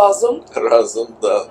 Разом. разом, да.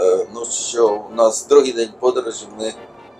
Е, ну що, у нас другий день подорожі, ми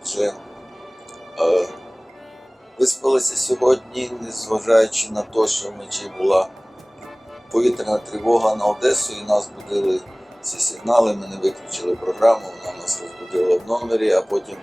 вже е, виспалися сьогодні, незважаючи на те, що вночі була повітряна тривога на Одесу і нас будили ці сигнали, ми не виключили програму, вона нас розбудила в номері, а потім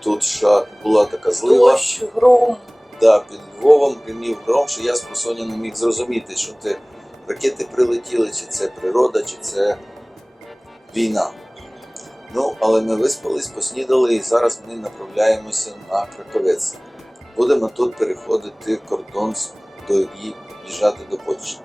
тут ще була така злива. Дощ, гром. Да, під Львовом гримів гром, що я з просоні не міг зрозуміти, що це ракети прилетіли, чи це природа, чи це війна. Ну, але ми виспались, поснідали і зараз ми направляємося на Краковець. Будемо тут переходити кордон і їжджати до Польщі.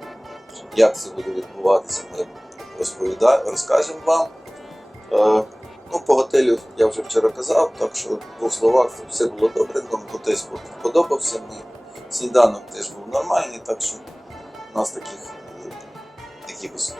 Як це буде відбуватися, ми розкажемо вам. Е, ну, по готелю я вже вчора казав, так що двох словах все було добре, нам готель сподобався. Ми... Сніданок теж був нормальний, так що у нас таких якихось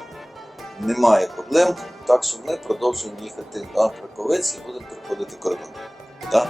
немає проблем. Так що ми продовжуємо їхати на Краковець і будемо проходити кордон. Да?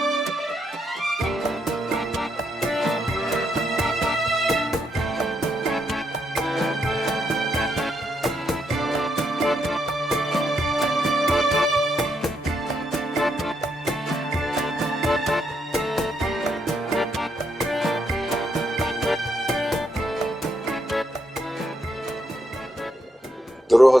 Дорога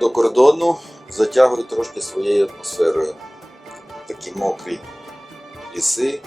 до кордону затягує трошки своєю атмосферою. Такі мокрі ліси,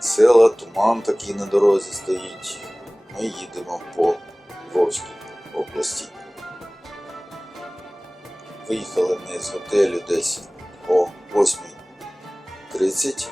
села, туман такий на дорозі стоїть. Ми їдемо по Львовській області. Виїхали ми з готелю десь о 8.30.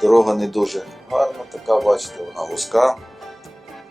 Дорога не дуже гарна, така, бачите, вона вузька.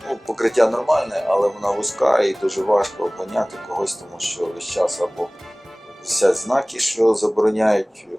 Ну, покриття нормальне, але вона вузька і дуже важко обганяти когось, тому що весь час або висять знаки, що забороняють е,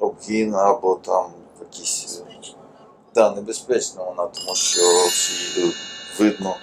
обгін, або там якісь. Да, небезпечна вона, тому що всі е, видно.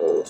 е,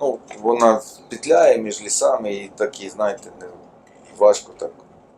Ну, вона петляє між лісами і такі, знаєте, не, важко так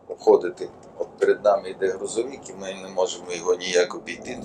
обходити. От перед нами йде грузовик, і ми не можемо його ніяк обійти.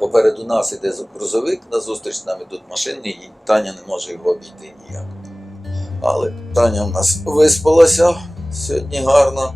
Попереду нас іде грузовик, назустріч нам ідуть машини, і Таня не може його обійти ніяк. Але Таня в нас виспалася сьогодні гарно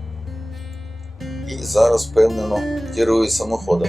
і зараз впевнено керує самоходом.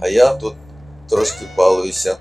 А я тут трошки балуюся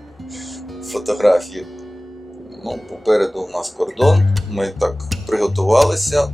фотографію. Ну, попереду у нас кордон. Ми так приготувалися.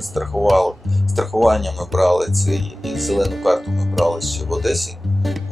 Страхували. Страхування ми брали цей і зелену карту ми брали ще в Одесі.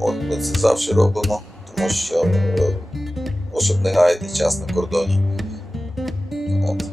От ми це завжди робимо, тому що е, ну, щоб не гаяти час на кордоні. От.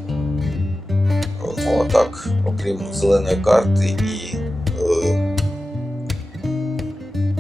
А так, окрім зеленої карти і е,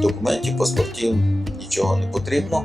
документів, паспортів нічого не потрібно.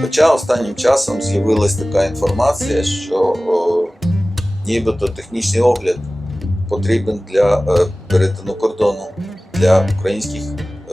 Хоча останнім часом з'явилася така інформація, що о, нібито технічний огляд потрібен для е, перетину кордону для українських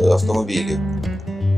е, автомобілів.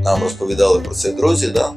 Нам розповідали про це друзі, да?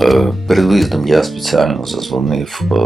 Е, Перед виїздом я спеціально зазвонив е,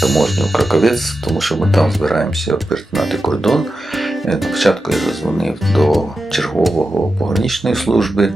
таможню Краковець, тому що ми там збираємося перетинати кордон. Е, Спочатку я зазвонив до чергового пограничної служби,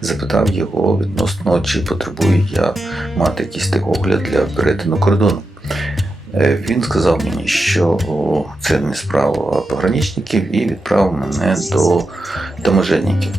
запитав його відносно, чи потребую я мати якийсь техогляд для перетину кордону. Е, Він сказав мені, що це не справа пограничників, і відправив мене до таможенників.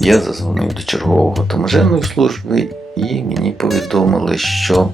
Я зазвонив до чергового таможенної служби і мені повідомили, що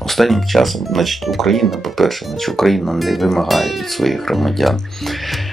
останнім часом, значить, Україна, по-перше, значить, Україна не вимагає від своїх громадян е,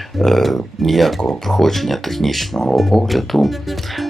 ніякого проходження технічного огляду,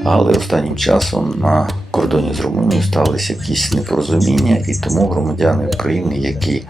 але останнім часом на кордоні з Румунією сталися якісь непорозуміння, і тому громадяни України, які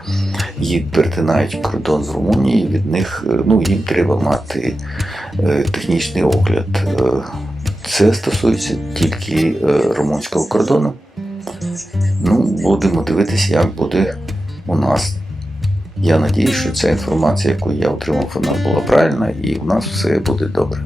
їх перетинають кордон з Румунією, від них е, ну, їм треба мати е, технічний огляд. Е, це стосується тільки е, румунського кордону. Ну, будемо дивитися, як буде у нас. Я надію, що ця інформація, яку я отримав, вона була правильна, і у нас все буде добре.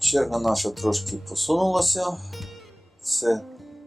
Черга наша трошки посунулася. Це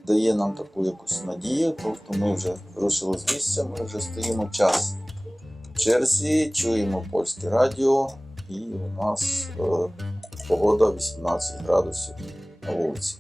дає нам таку якусь надію, тобто ми вже рушили з місця, ми вже стоїмо час в черзі, чуємо польське радіо, і у нас е, погода 18 градусів на вулиці.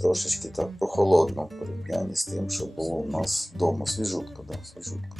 Трошечки так прохолодно в порівнянні з тим, що було у нас вдома. Свіжутка, да, свіжутка.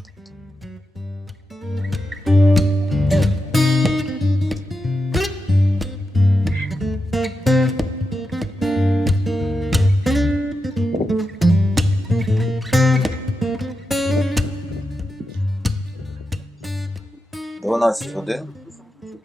12 годин.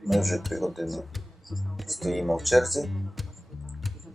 Ми вже 3 години стоїмо в черзі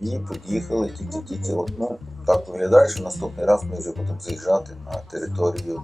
і під'їхали тільки-тільки. Ну, так виглядає, що наступний раз ми вже будемо заїжджати на територію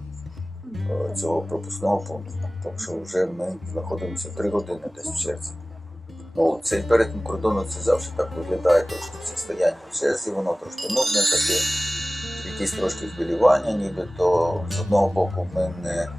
е, цього пропускного пункту. Так що вже ми знаходимося 3 години десь в черзі. Ну, цей перетин кордону це завжди так виглядає, трошки це стояння в черзі, воно трошки нудне таке, якісь трошки хвилювання, нібито з одного боку ми не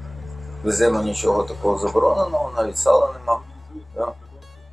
веземо нічого такого забороненого, навіть сала нема.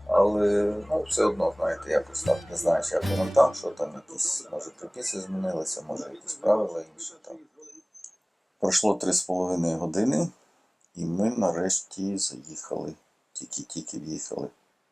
Але ну, все одно, знаєте, якось так не знаєш, як воно там, що там якісь, може, приписи змінилися, може якісь правила інше там. Пройшло три з половиною години, і ми нарешті заїхали, тільки-тільки в'їхали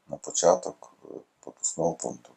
на початок е, пропускного пункту.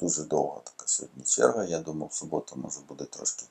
Дуже довга така сьогодні черга. Я думав, субота може буде трошки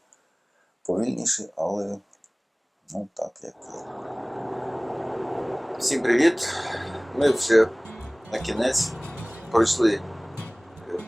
повільніше, але ну так як. Всім привіт! Ми вже на кінець пройшли е,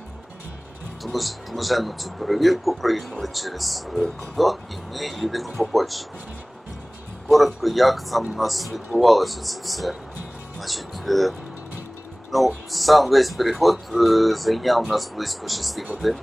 томоженну цю перевірку, проїхали через е, кордон і ми їдемо по Польщі. Коротко, як там у нас відбувалося це все. Значить, е, ну, сам весь переход зайняв нас близько 6 годин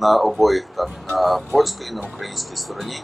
на обоїх там і на польській, і на українській стороні.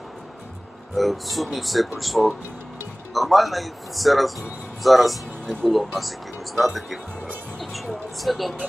В сумі все пройшло нормально і зараз, зараз не було в нас якихось да, таких. е, Нічого, все добре.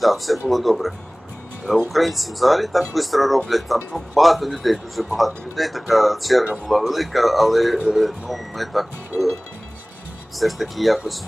Так, все було добре. Е, Українці взагалі так швидко роблять. Там ну, багато людей, дуже багато людей. Така черга була велика, але е, ну, ми так все ж таки якось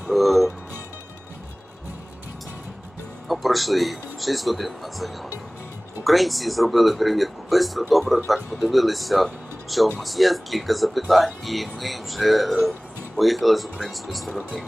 ну, пройшли її. 6 годин нас зайняло. Українці зробили перевірку швидко, добре, так подивилися, що у нас є, кілька запитань, і ми вже е, поїхали з української сторони.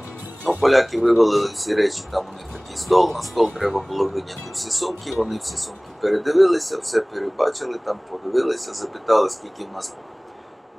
Ну, поляки вивели всі речі, там у них такий стол, на стол треба було виняти всі сумки, вони всі сумки передивилися, все перебачили, там подивилися, запитали, скільки в нас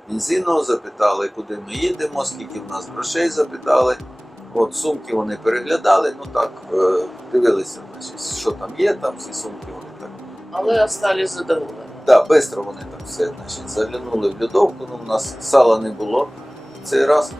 бензину, запитали, куди ми їдемо, скільки в нас грошей запитали. От сумки вони переглядали, ну так, е, дивилися, що там є, там всі сумки вони так. Але остались задоволені. Да, швидко вони так все, значить, заглянули в льодовку, ну, у нас сала не було цей раз,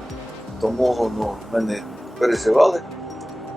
тому ну, ми не переживали.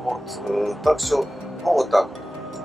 От, е, так що, ну отак.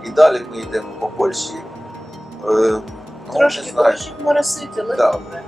І далі ми йдемо по Польщі. Е, ну, Трошки дощик моросить, але Да. добре.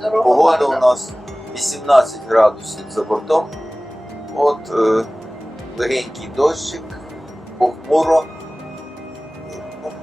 Дорога Погода у нас 18 градусів за бортом. От е, легенький дощик, похмуро.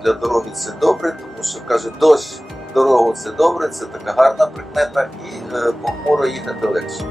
Для дороги це добре, тому що каже, дощ, дорогу це добре, це така гарна прикмета, і е, похмуро їхати легше.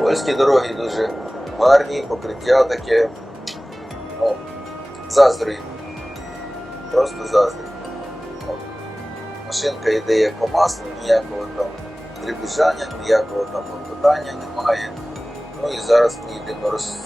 Польські дороги дуже гарні, покриття таке. Ну, заздрю. Просто заздрю. Машинка йде як по маслу, ніякого там дрібіжання, ніякого там питання немає. Ну і зараз ми йдемо роз...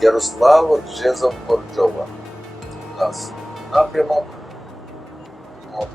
Ярославо Джезов Корджова. У нас напрямок. От.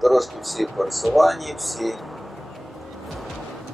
Дорожки всі пересувані, всі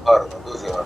гарно, дуже гарно.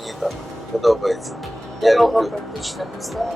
Мені так подобається. Я Дорога люблю. практично пуста.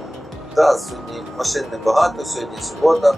Так, сьогодні машин небагато, сьогодні субота.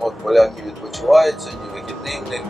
От поляки відпочивають, сьогодні вихідний в них.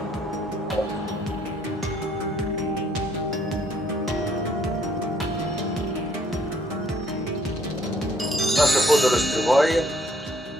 Наша подорож.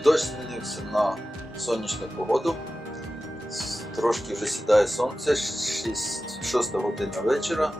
Дощ змінився на сонячну погоду. Трошки вже сідає сонце, 6 година вечора.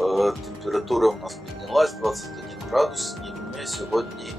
Е, Температура у нас піднялась 21 градус, і ми сьогодні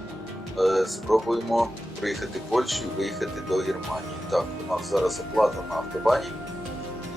е, спробуємо проїхати Польщу і виїхати до Германії. Так, у нас зараз оплата на автобані.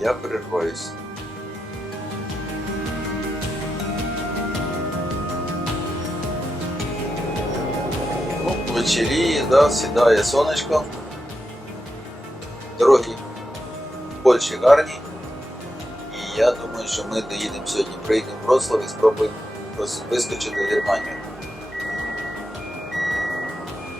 Я перерваюсь. Вечеріє, да, сідає сонечко. Дороги Польщі гарні. І я думаю, що ми доїдемо сьогодні, приїдемо в Вроцлав і спробуємо вискочити в Германію.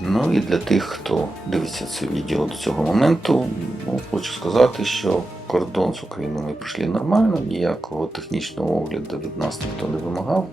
Ну і для тих, хто дивиться це відео до цього моменту, ну, хочу сказати, що кордон з Україною ми пройшли нормально, ніякого технічного огляду від нас ніхто не вимагав.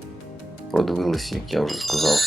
Продивилися, як я вже сказав,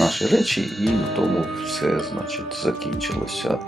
наші речі, і на тому все значить, закінчилося.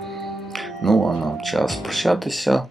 Ну, а нам час прощатися.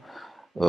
Е,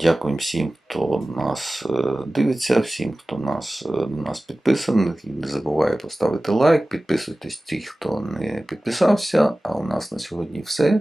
Дякуємо всім, хто нас е, дивиться, всім, хто нас, е, нас підписаний. Не забувайте поставити лайк, підписуйтесь ті, хто не підписався. А у нас на сьогодні все.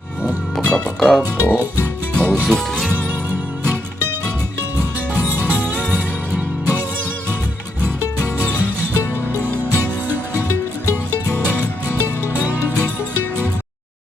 Ну, пока-пока, до нових зустрічей.